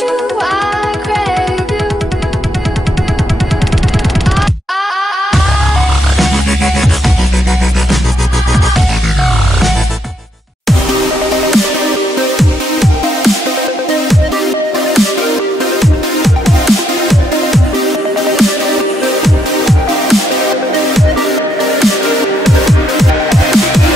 true.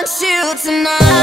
want you tonight.